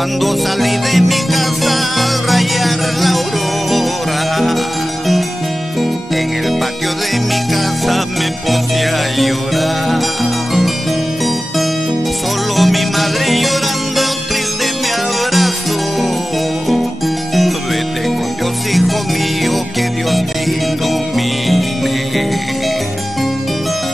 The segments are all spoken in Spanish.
Cuando salí de mi casa al rayar la aurora.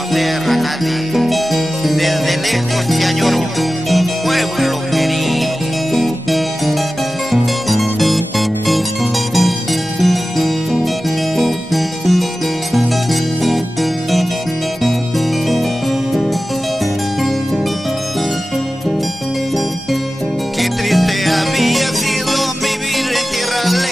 no te erra nadie.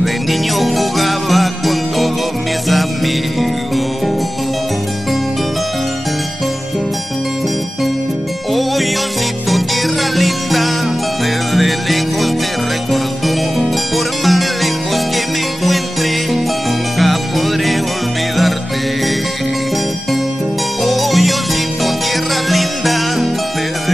de niño jugaba con todos mis amigos.